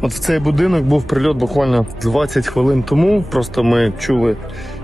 От в цей будинок був прильот буквально 20 хвилин тому. Просто ми чули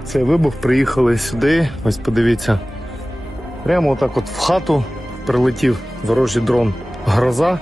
цей вибух, приїхали сюди. Ось подивіться. Прямо отак от в хату прилетів ворожий дрон гроза.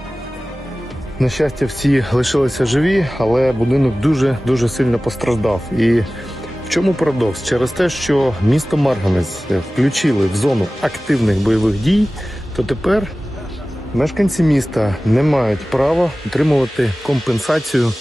На щастя, всі лишилися живі, але будинок дуже дуже сильно постраждав. І в чому парадокс? Через те, що місто Марганець включили в зону активних бойових дій, то тепер мешканці міста не мають права отримувати компенсацію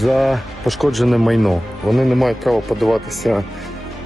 за пошкоджене майно. Вони не мають права подаватися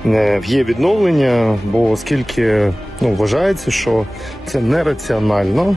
е, в є відновлення, бо оскільки ну, вважається, що це нераціонально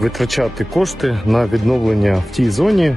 витрачати кошти на відновлення в тій зоні,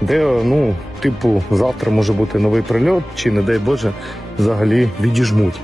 де ну, типу, завтра може бути новий прильот, чи, не дай Боже, взагалі відіжмуть.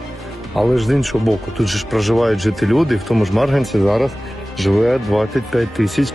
Але ж з іншого боку, тут же ж проживають жити люди, в тому ж Марганці зараз живе 25 тисяч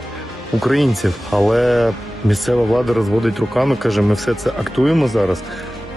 українців. Але місцева влада розводить руками, каже, ми все це актуємо зараз.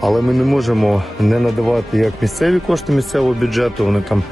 Але ми не можемо не надавати як місцеві кошти місцевого бюджету. Вони там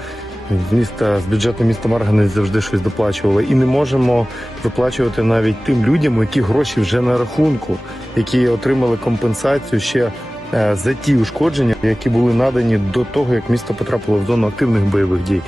з міста з бюджету міста Марганець завжди щось доплачували, і не можемо виплачувати навіть тим людям, яких гроші вже на рахунку, які отримали компенсацію ще е, за ті ушкодження, які були надані до того, як місто потрапило в зону активних бойових дій.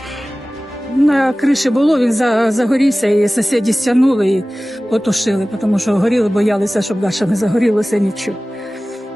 На криші було, він за- загорівся, і сусіді стягнули і потушили, тому що горіли, боялися, щоб далі не загорілося нічого.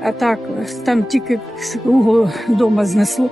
А так, там тільки угол дома знесло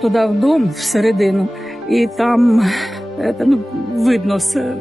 туди в дом всередину, і там е, ну, видно все.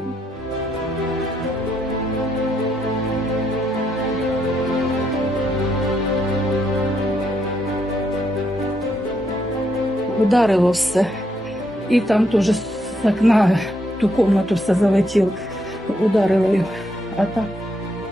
Ударило все. І там теж з окна ту комнату все залетіло, ударило його. А так,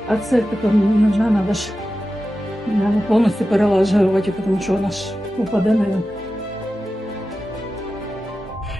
а це тепер не знаю, треба ж надо повністю перелажувати, тому що вона ж упаде на.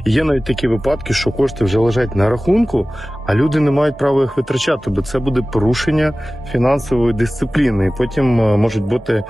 Є навіть такі випадки, що кошти вже лежать на рахунку, а люди не мають права їх витрачати, бо це буде порушення фінансової дисципліни. І потім е, можуть бути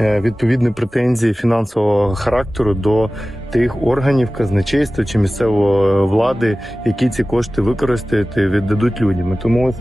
відповідні претензії фінансового характеру до тих органів казначейства чи місцевої влади, які ці кошти використають і віддадуть людям. Тому ось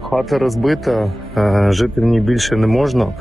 хата розбита, е, жити в ній більше не можна.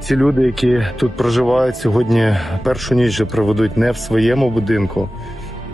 Ці люди, які тут проживають сьогодні, першу ніч вже проведуть не в своєму будинку,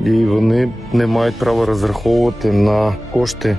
і вони не мають права розраховувати на кошти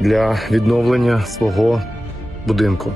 для відновлення свого будинку.